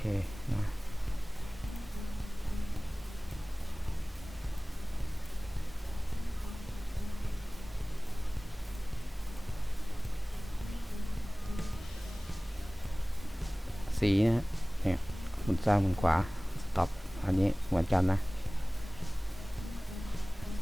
เคนะสีนะเนี่ยหมุนซ้ายหมุนขวาสต็อปอันนี้เหมือนกันนะ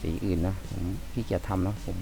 สีอื่นนะ ผมพี่เกียจทำนะ ผม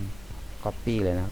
ก๊อปปี้เลยนะ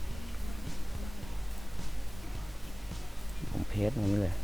ผมเพจตรงนี้เลย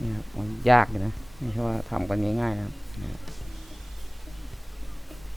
นี่ยครับมันยากเลยนะไม่ใช่ว่าทำกันง่ายๆนะครับ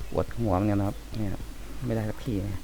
ปวดหัวเหมือนกันนะครับ เนี่ยไม่ได้สักทีนะ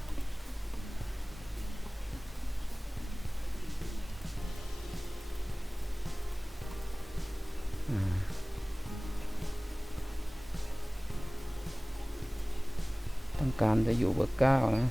ต้องการจะอยู่เบอร์เก้านะ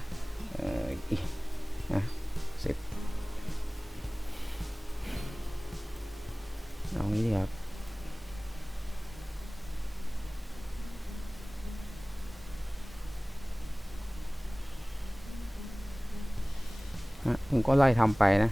ฮะผมก็ไล่ทำไปนะ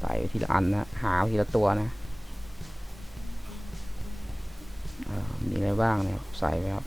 ใส่ไปทีละอันนะหาทีละตัวนะมีอะไรบ้างเนี่ยใส่ไปครับ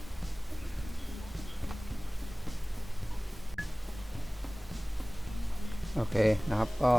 โอเคนะครับก็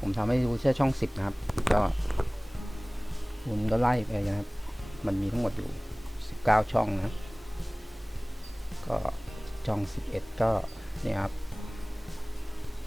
ผมทำให้ดูแค่ช่องสิบนะครับ ก็คุณก็ไล่ไปนะครับ มันมีทั้งหมดอยู่สิบเก้าช่องนะ ก็ช่องสิบเอ็ดก็ นี่ยครับ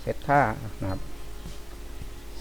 เซตค่านะครับ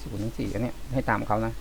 ศูนย์ถึงสี่อันเนี้ยให้ตามเขานะ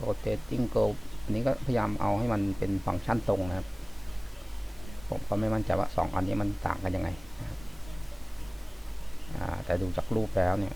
rotating go อันนี้ก็พยายามเอาให้มันเป็นฟังก์ชันตรงนะครับ ผมก็ไม่มั่นใจว่าสองอันนี้มันต่างกันยังไงนะครับแต่ดูจากรูปแล้วเนี่ย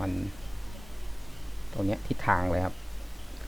มันตัวเนี้ยทิศทางเลยครับ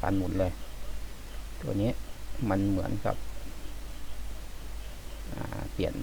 การหมุนเลย ตัวนี้มันเหมือนกับเปลี่ยน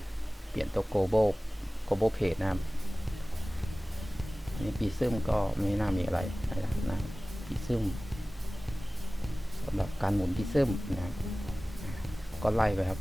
ปลี่ยนตัว global global page นะครับนนี้ปีซึมก็ไม่น่ามีอะไรนะปีซึมสำหรับการหมุนปีซึมนะครับก็ไล่ไปครับ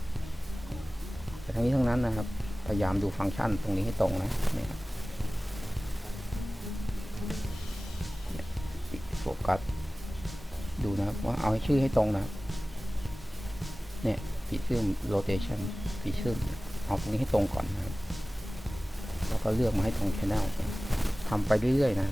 แต่ทั้งนี้ทั้งนั้นนะครับ พยายามดูฟังก์ชันตรงนี้ให้ตรงนะนี่โฟกัสดูนะครับว่าเอาชื่อให้ตรงนะเนี่ยฟีซึมโรเ t ชันฟีซึม เอาตรงนี้ให้ตรงก่อนนะแล้วก็เลือกมาให้ตรง channel ทำไปเรื่อยๆนะ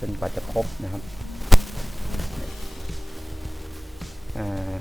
จนกว่าจะครบนะครับอ่า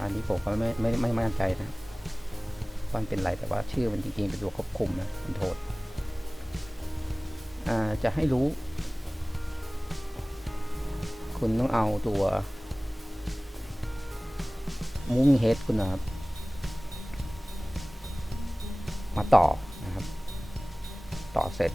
อันนี้ผมก็ไม่ไม่ไม่ไม่มั่นใจนะว่าเป็นไรแต่ว่าชื่อมันจริงๆเป็นตัวควบคุมนะมันโทษอ่าจะให้รู้ คุณต้องเอาตัวมุ้งเฮดคุณนะครับ มาต่อนะครับ ต่อเสร็จ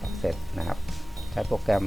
ต่อเสร็จนะครับ ใช้โปรแกรม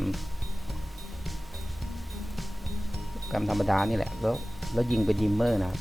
โปรแกรมธรรมดานี่แหละ แล้วแล้วยิงเป็นดิมเมอร์นะครับ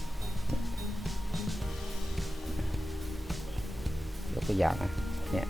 ยกตัวอย่างนะเนี่ย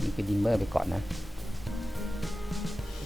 ยิงเป็นดิมเมอร์ไปก่อนนะ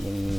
ยังมี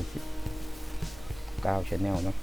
เก้าชแนลเนาะ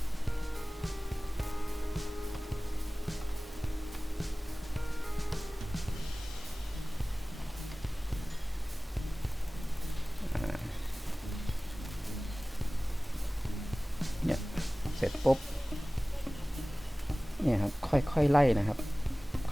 ครับ ค่อยๆไล่นะครับ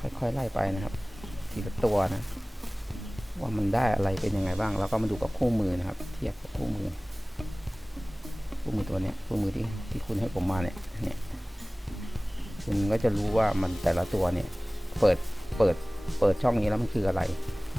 ค่อยๆไล่ไปนะครับ ทีละตัวนะ ว่ามันได้อะไรเป็นยังไงบ้าง แล้วก็มาดูกับคู่มือนะครับ เทียบกับคู่มือ คู่มือตัวเนี้ยคู่มือที่ที่คุณให้ผมมาเนี่ยเนี่ยคุณก็จะรู้ว่ามันแต่ละตัวเนี่ย เปิดเปิดเปิดช่องนี้แล้วมันคืออะไร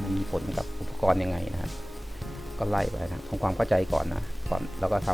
มันมีผลกับอุปกรณ์ยังไงนะครับก็ไล่ไปนะทำความเข้าใจก่อนนะก่อนแล้วก็ท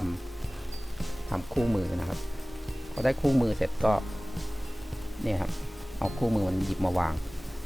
ำทำคู่มือนะครับ พอได้คู่มือเสร็จก็ เนี่ยครับเอาคู่มือมันหยิบมาวาง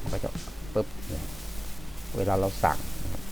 มันก็จะปึ๊บเวลาเราสั่งนะครับ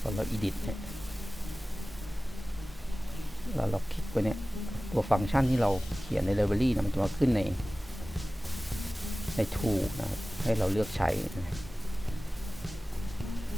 พอเรา edit เนี่ยเราเราคลิกไปเนี่ยตัวฟังก์ชันที่เราเขียนใน library นะมันจะมาขึ้นในใน tool นะครับให้เราเลือกใช้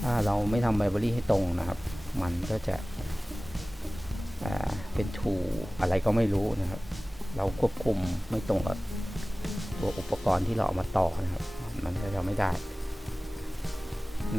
ถ้าเราไม่ทำ library ให้ตรงนะครับ มันก็จะเป็น tool อะไรก็ไม่รู้นะครับ เราควบคุมไม่ตรงกับ ตัวอุปกรณ์ที่เราเอามาต่อนะครับ มันก็จะไม่ได้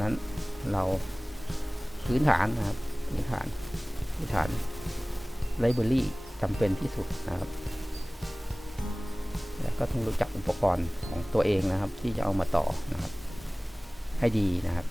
นั้นเราพื้นฐานนะครับพื้นฐานพื้นฐาน library จำเป็นที่สุดนะครับ แล้วก็ต้องรู้จักอุปกรณ์ของตัวเองนะครับ ที่จะเอามาต่อนะครับ ให้ดีนะครับ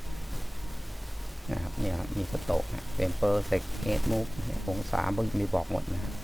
นะครับเนี่ยครับมีสโตกเปมเปอร์เซกเอทมูฟองศาบางมีบอกหมดนะครับ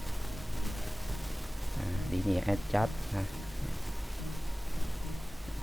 ดีเนี่แอดจัดนะ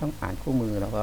ต้องอ่านคู่มือแล้วก็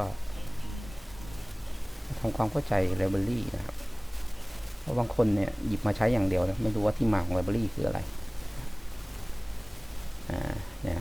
ทำความเข้าใจ library นะครับ เพราะบางคนเนี่ยหยิบมาใช้อย่างเดียวนะไม่รู้ว่าที่มาของ library คืออะไรอ่าเนี่ย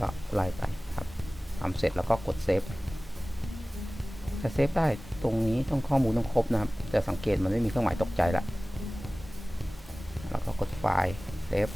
ก็ไล่ไปครับทำเสร็จแล้วก็กดเซฟจะเซฟได้ตรงนี้ต้องข้อมูลต้องครบนะครับแต่สังเกตมันไม่มีเครื่องหมายตกใจละแล้วก็กดไฟล์เซฟ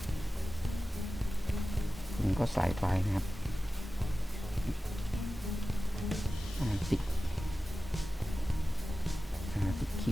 ผมก็ใส่ไฟล์นะครับ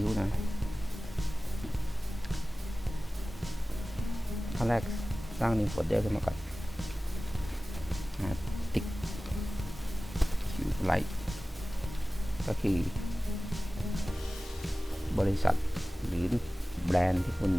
วนะขั้นแรกสร้าง new folder ขึ้นมาก่อนติดคิวไลท์ก็คือบริษัทหรือแบรนด์ที่คุณ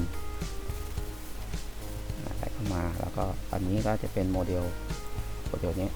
ใส่เข้ามาแล้วก็อันนี้ก็จะเป็นโมเดลโมเดลนี้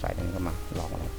ใส่ตรงนี้เข้ามาลองแล้ว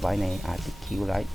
ไว้ใน article light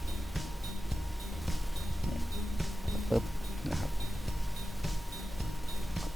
ปึ๊บนะครับ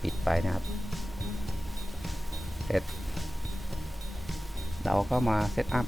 ปิดไปนะครับเสร็จเราก็มาเซตอัพ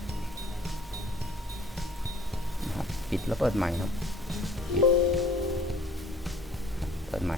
นะครับปิดแล้วเปิดใหม่ครับปิดเปิดใหม่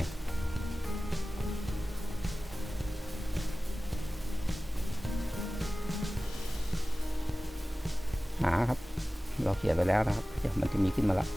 เขียนไปแล้วนะครับ เดี๋ยวมันจะมีขึ้นมาละ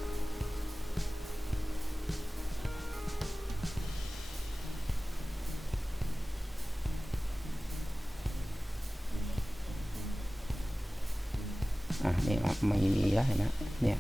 อะนี่ครับไม่มีได้นะเนี่ย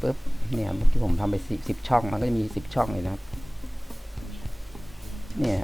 ปุ๊บเนี่ยเมื่อกี้ผมทำไปสิบสิบช่องมันก็จะมีสิบช่องเลยนะครับ เนี่ย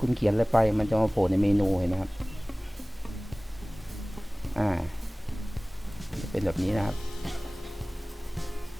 คุณเขียนอะไรไปมันจะมาโผล่ในเมนูเห็นไหมครับ อ่าจะเป็นแบบนี้นะครับ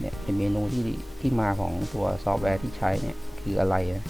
เนี่ยเป็นเมนูที่ที่มาของตัวซอฟต์แวร์ที่ใช้เนี่ยคืออะไรนะ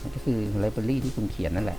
มันก็คือไลบรารีที่คุณเขียนนั่นแหละ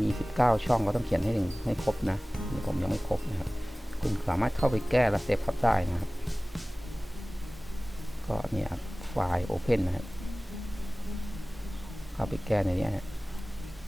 มี 19 ช่องก็ต้องเขียนให้ถึงให้ครบนะนี่ผมยังไม่ครบนะครับ คุณสามารถเข้าไปแก้และเซฟพับได้นะครับ ก็เนี่ยไฟล์ Open นะครับ เข้าไปแก้ในนี้นะ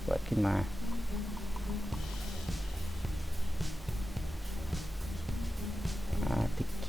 เปิดขึ้นมา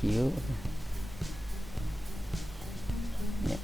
คิ้วเนี่ย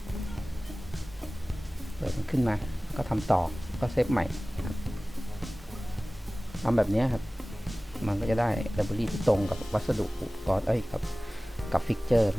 เปิดมันขึ้นมาก็ทำต่อก็เซฟใหม่ครับทำแบบนี้ครับ มันก็จะได้ไลบรารีที่ตรงกับวัสดุอุปกรณ์เอ้ยกับกับฟิกเจอร์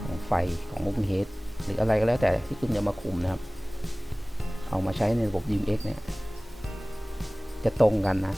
ของไฟของ Open Head หรืออะไรก็แล้วแต่ที่คุณจะมาคุมนะครับ เอามาใช้ในระบบ DMX เนี่ย จะตรงกันนะ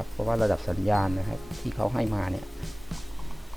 นะครับ เพราะว่าระดับสัญญาณนะครับ ที่เขาให้มาเนี่ย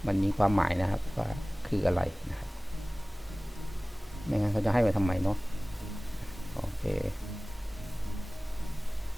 มันมีความหมายนะครับว่าคืออะไรนะครับไม่งั้นเขาจะให้มาทำไมเนาะโอเค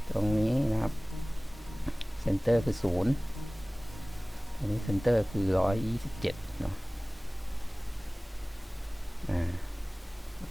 ตรงนี้นะครับเซนเตอร์คือศูนย์อันนี้เซนเตอร์คือร้อยยี่สิบเจ็ดเนาะอ่า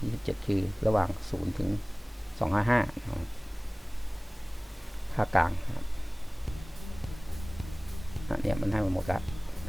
ยี่สิบเจ็ดคือระหว่างศูนย์ถึงสองห้าห้าค่ากลางครับ เนี่ยมันให้มาหมดละ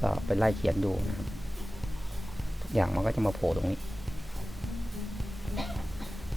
ก็ไปไล่เขียนดูนะครับทุกอย่างมันก็จะมาโผล่ตรงนี้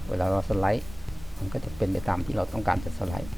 เวลาเราสไลด์มันก็จะเป็นไปตามที่เราต้องการจะสไลด์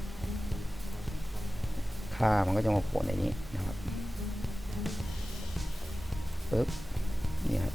ค่ามันก็จะมาโผล่ในนี้นะครับปึ๊บนี่ครับ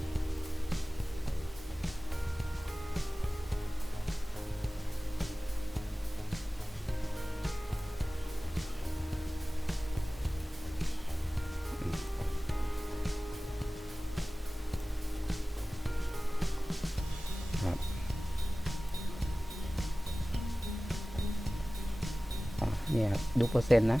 เนี่ยครับดูเปอร์เซ็นต์นะ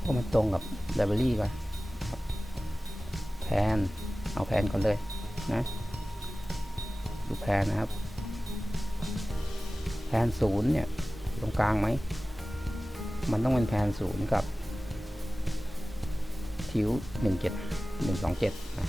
เพราะมันตรงกับไลบรารีไปครับแพนเอาแพนก่อนเลยนะดูแพนนะครับ แพนศูนย์เนี่ยตรงกลางไหม มันต้องเป็นแพนศูนย์กับทิวหนึ่งเจ็ดหนึ่งสองเจ็ดนะ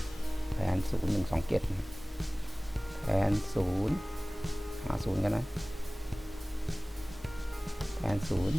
แพนศูนย์หนึ่งสองเจ็ดแพนศูนย์หาศูนย์กันนะ แพนศูนย์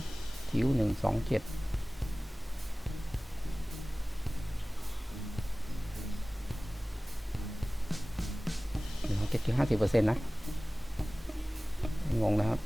ทิวหนึ่งสองเจ็ดหนึ่งเจ็ดคือห้าสิบเปอร์เซ็นต์นะ งงนะครับ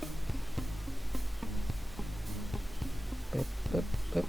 ปึ๊บปึ๊บปึ๊บ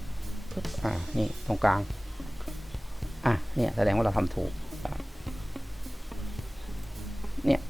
ปึ๊บอ่า นี่ ตรงกลาง อะ เนี่ย แสดงว่าเราทำถูก เนี่ย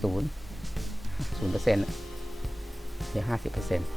ศูนย์ศูนย์เปอร์เซ็นต์ เหลือห้าสิบเปอร์เซ็นต์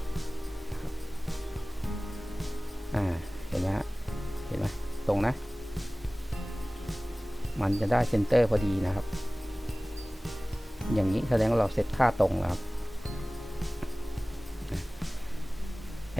อ่า เห็นไหมฮะ เห็นไหมตรงนะ มันจะได้เซนเตอร์พอดีนะครับ อย่างนี้แสดงว่าเราเซตค่าตรงแล้วครับ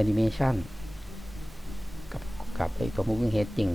Animation กับกับไอ้ตัว Moving Head จริง